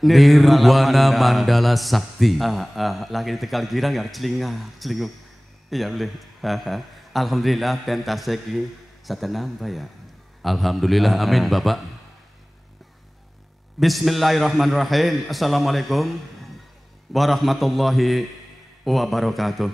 Nirwana Mandala Sakti. Ah, ah, lagi di Tegal Girang ya celingak, celinguk. Iya boleh. Ah, ah. Alhamdulillah pentas lagi satu nambah ya. Alhamdulillah, amin Bapak. Bismillahirrahmanirrahim. Assalamualaikum warahmatullahi wabarakatuh.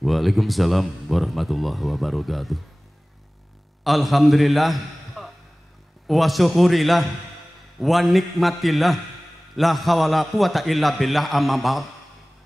Waalaikumsalam warahmatullahi wabarakatuh. Alhamdulillah wa syukurillah wa nikmatillah la hawala quwata illa billah amma ba'd.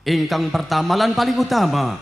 Ingkang pertama lan paling utama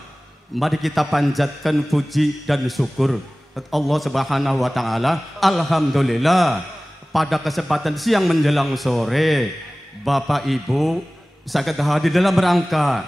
mari kita panjatkan puji dan syukur Allah Subhanahu wa taala. Alhamdulillah pada kesempatan siang menjelang sore Bapak Ibu sakit hadir dalam rangka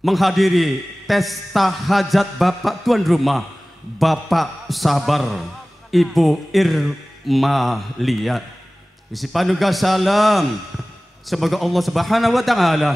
menghadiri pesta hajat Bapak tuan rumah Bapak Sabar Ibu Irma Lia. Isi panuga salam. Semoga Allah Subhanahu wa taala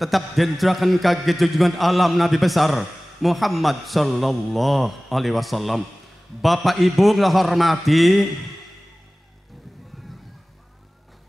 tetap denderakan kaki junjungan alam Nabi besar Muhammad sallallahu alaihi wasallam. Bapak Ibu yang hormati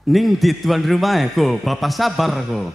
ning di tuan rumah ko, Bapak sabar ko.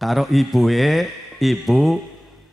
Karo ibu e, ibu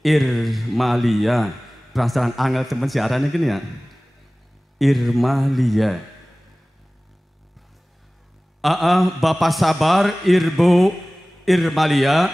Irmalia. Perasaan angel teman siaran gini ya. Irmalia. Aa, Bapak sabar, Irbu Irmalia.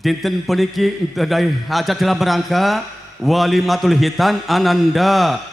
Dinten puniki dari hajat dalam rangka Walimatul Hitan Ananda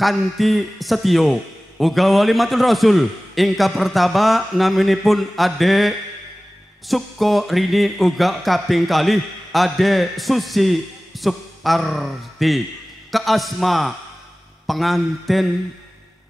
Kanti Setio. Uga Walimatul Rasul. Ingka pertama naminipun Ade Suko Rini Uga Kaping Kali Ade Susi Suparti Keasma Pengantin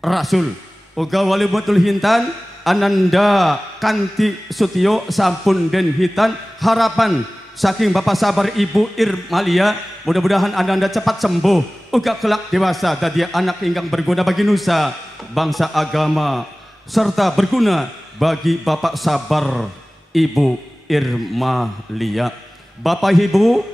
Rasul. Uga Walimatul Hintan Ananda Kanti Sutio Sampun Den Hitan. Harapan saking Bapak Sabar Ibu Irmalia mudah-mudahan Anda, anda cepat sembuh. Uga kelak dewasa dan anak ingkang berguna bagi nusa bangsa agama serta berguna bagi Bapak Sabar Ibu Irmalia. Bapak Ibu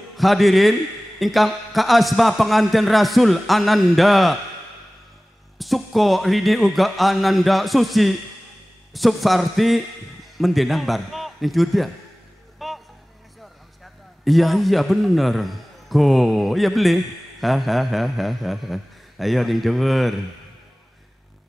hadirin ingkang kaasma pengantin Rasul Ananda Suko Rini uga Ananda Susi Sufarti mendenang bar ini dia Iya iya bener. Go, iya beli. Ayo.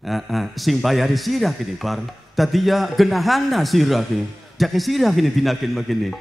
Ah, ah. sing bayari sirah kini bar. Tadi ya genahana sirah kini. Jake sirah kini dinakin begini.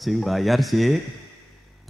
Sing bayar sih.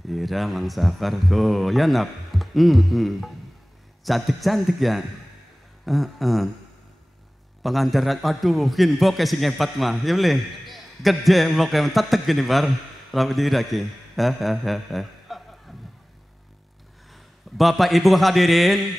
Ira mang safar go, ya nak. Hmm, hmm. Cantik cantik ya. Pengantar, aduh, kin bokeh sing hebat mah, ya boleh. Gede pokoknya tetek gini bar. Rapi diraki Bapak Ibu hadirin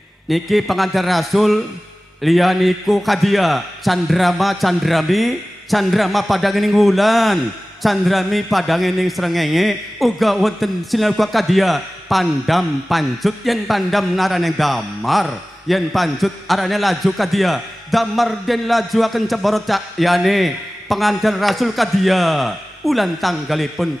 niki pengantin Rasul lianiku kadia candrama candrami candrama padangening hulan candrami padangening srengenge uga wonten sinalku kadia pandam pancut yen pandam naraneng damar yen pancut arane laju kadia damar den laju akan ceborot cak. Yani pengantin Rasul kadia ulan tanggalipun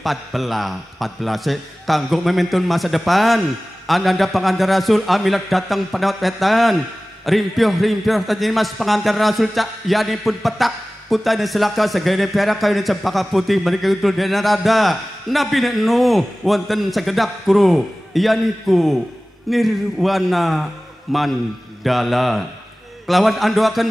14 14 kanggo mementun masa depan. Anda pengantin Rasul amilat datang pada wetan. Rimpioh rimpioh mas pengantin Rasul cak. Yani pun petak. Putai dan selaka segede perak kayu dan cempaka putih mereka itu dan rada. Nabi Nuh wonten segedap kru yaniku nirwana mandala Lawan ando akan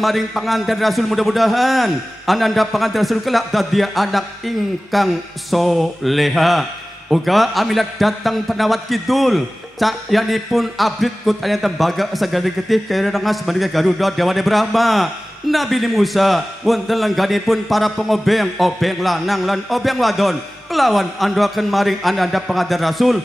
maring pengantin Rasul mudah-mudahan ananda pengantin Rasul kelak dia anak ingkang soleha. Uga amilat datang penawat kidul cak yani pun abrit kut ayat tembaga segala ketih kaya rengas manika Garuda Dewa Brahma. Nabi Musa wonten lenggani pun para pengobeng obeng lanang lan obeng wadon lawan anda akan maring anda pengajar rasul.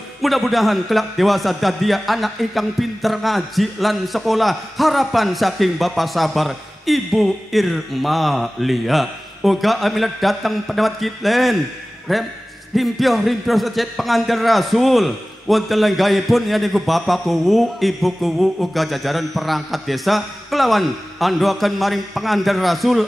Mudah-mudahan kelak dewasa dadia anak ikang pinter ngaji lan sekolah. Harapan saking bapak sabar ibu Irma Lia Oga amilat datang pendapat kitlen. Rem rimpioh rimpioh secet pengantar rasul. Wonten pun ya niku bapak kuwu ibu kuwu uga jajaran perangkat desa. Kelawan anda akan maring pengantar rasul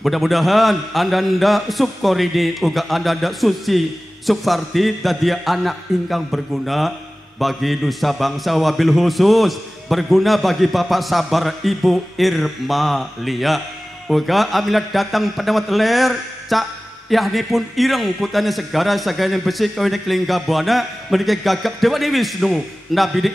Mudah-mudahan anda anda sukorini uga anda anda suci Sufarti dan dia anak ingkang berguna bagi nusa bangsa wabil khusus berguna bagi Bapak Sabar Ibu Irma Lia. Uga amilat datang pada ler cak Ya ni pun ireng putana segara yang besi kau ini kelingga buana mereka gagap dewa ni Wisnu. Nabi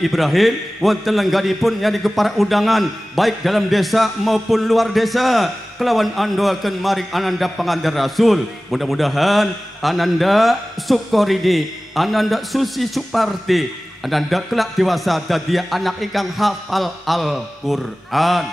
Ibrahim wonten lenggani pun yang para undangan baik dalam desa maupun luar desa. Kelawan ando akan mari ananda pengantar Rasul. Mudah-mudahan ananda Sukorini ananda Susi Suparti ananda kelak dewasa dia anak ikan hafal Al-Quran.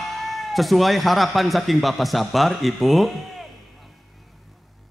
Sesuai harapan saking Bapak Sabar Ibu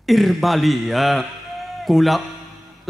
Irbalia kula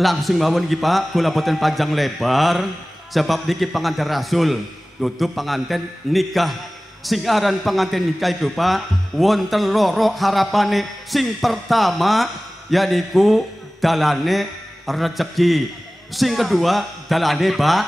langsung mawon iki Pak. Kula boten panjang lebar. Sebab niki pengantin Rasul tutup pengantin nikah. Sing aran pengantin nikah itu Pak wonten loro harapane sing pertama yaiku dalane rezeki sing kedua dalane Pak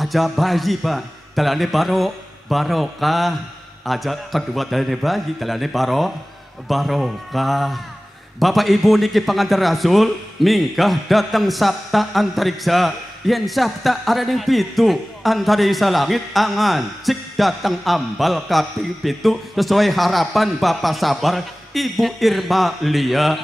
aja bayi Pak. Dalane baro barokah. Aja kedua dalane bayi dalane baro barokah. Bapak Ibu niki pengantar Rasul mingkah datang sabta antariksa. Yen sabta ada yang pitu antariksa langit angan cik datang ambal kaping pitu. Sesuai harapan Bapak Sabar Ibu Irma Lia.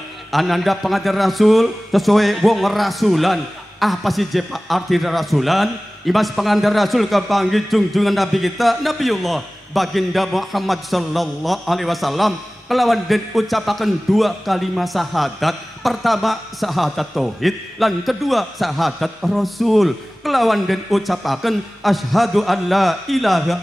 Ananda pengantar Rasul sesuai wong rasulan. Apa sih jepa arti rasulan? Imas pengantar Rasul kepanggil junjungan Nabi kita Nabiullah baginda Muhammad sallallahu alaihi wasallam kelawan den ucapakan dua kalimat syahadat pertama syahadat tauhid. Lan kedua syahadat rasul. Kelawan den ucapakan asyhadu an la ilaha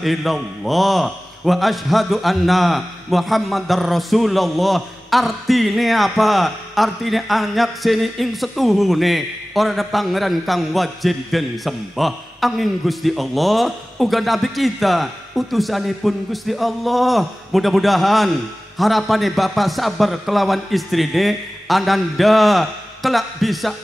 illallah wa asyhadu anna muhammadar rasulullah. Artinya apa? Artinya anyak sini ing setuhune. Orang pangeran kang wajib dan sembah. Angin Gusti Allah uga nabi kita utusanipun Gusti Allah. Mudah-mudahan harapannya Bapak sabar kelawan istri ini ananda kelak bisa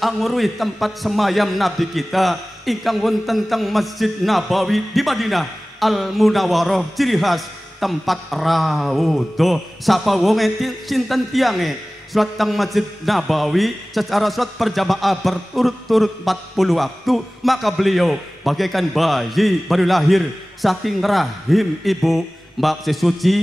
angurui tempat semayam Nabi kita. Ingkang wonten tentang Masjid Nabawi di Madinah Al Munawwaroh ciri khas tempat raudho sapa wonge cinten tiange? Surat tang Masjid Nabawi secara surat perjamaah berturut-turut 40 waktu. Maka beliau bagaikan bayi baru lahir saking rahim ibu maksi suci,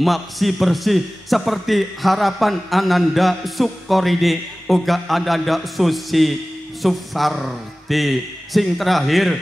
maksi bersih seperti harapan Ananda Sukorini uga Ananda Susi Sufarti sing terakhir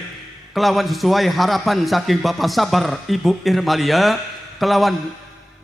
kelawan sesuai harapan saking Bapak Sabar Ibu Irmalia kelawan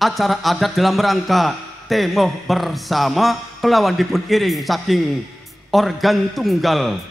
acara adat dalam rangka temoh bersama kelawan dipun iring saking organ tunggal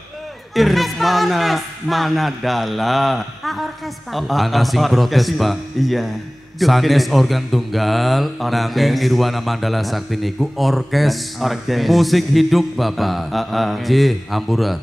Irmana Manadala. Ah, orkes, Pak. Oh, Ana sing protes, Pak. Iya. Sanes organ tunggal, nanging Nirwana Mandala Sakti niku orkes, orkes. musik hidup Bapak. Uh, uh, uh. J, Ampura.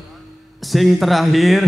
Sing terakhir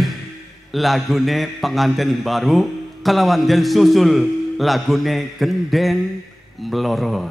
lagune pengantin baru kelawan dan susul lagune gendeng meloro.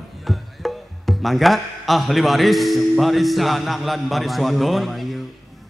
Mangga ahli waris, baris lanang lan baris wadon.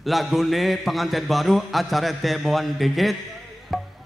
Lagune pengantin baru acara temuan dikit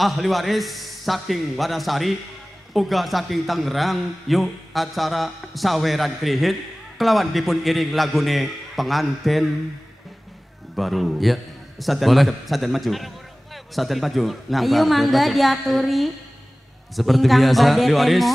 ahli waris saking Wanasari uga saking Tangerang yuk acara saweran krihit. Kelawan dipun iring lagune pengantin. Baru. Ya. Sadan Boleh. sadan maju. Sadan maju nah, ayo mangga diaturi. Seperti biasa. Baris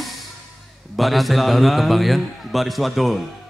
baris baru kembang ya. Baris wadon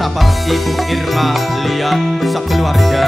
Sabar, Ibu Irma, Lia, sekeluarga.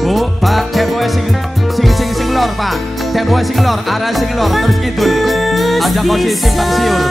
Bu, Pak, tempoe sing sing sing sing lor, Pak. Tempoe sing lor, arah sing lor, terus gitu. Ajak kau simpang siur.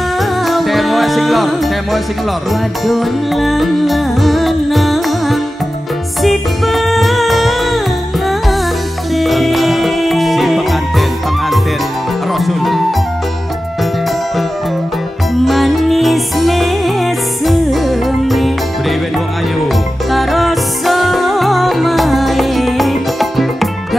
Temo sing lor, temo sing lor. Wadon lanang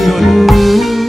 Senhor.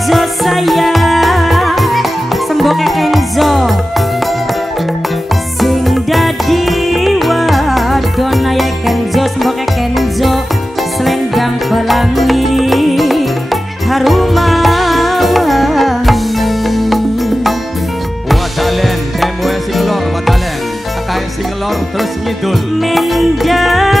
sing lor terus ngidul. Menjauh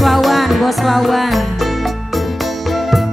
wawan bos wawan.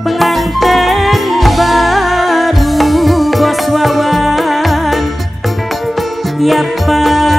Penganten baru bos wawan. Ya pak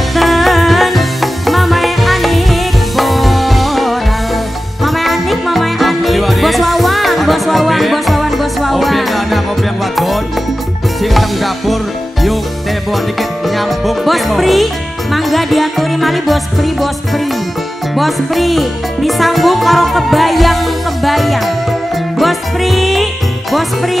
bos pri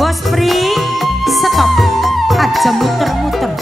bos pri stop. Aja muter-muter.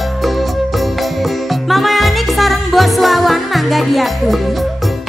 Mama anik sarang bos wawan mangga diatur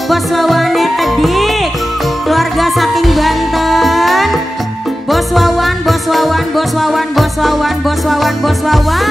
bos wawane tedik keluarga saking Banten. Bos wawan bos wawan bos wawan bos wawan bos wawan bos wawan.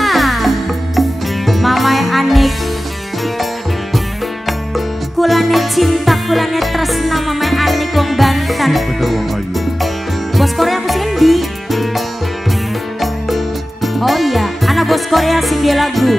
Korea sing dia lagu.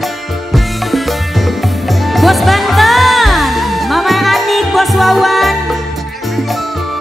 Bos Banten Mama Anik Bos Wawan.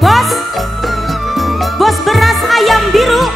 Bos Bos beras ayam biru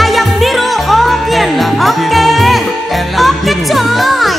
Ayam biru Oke Oke Oke coy.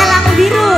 Elang biru.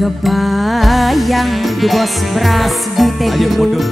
Kebayang bos beras di teh biru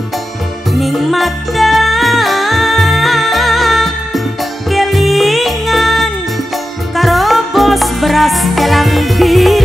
Be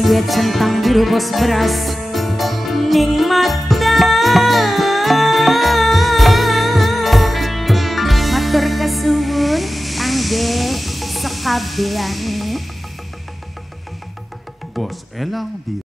Siwet centang biru bos beras.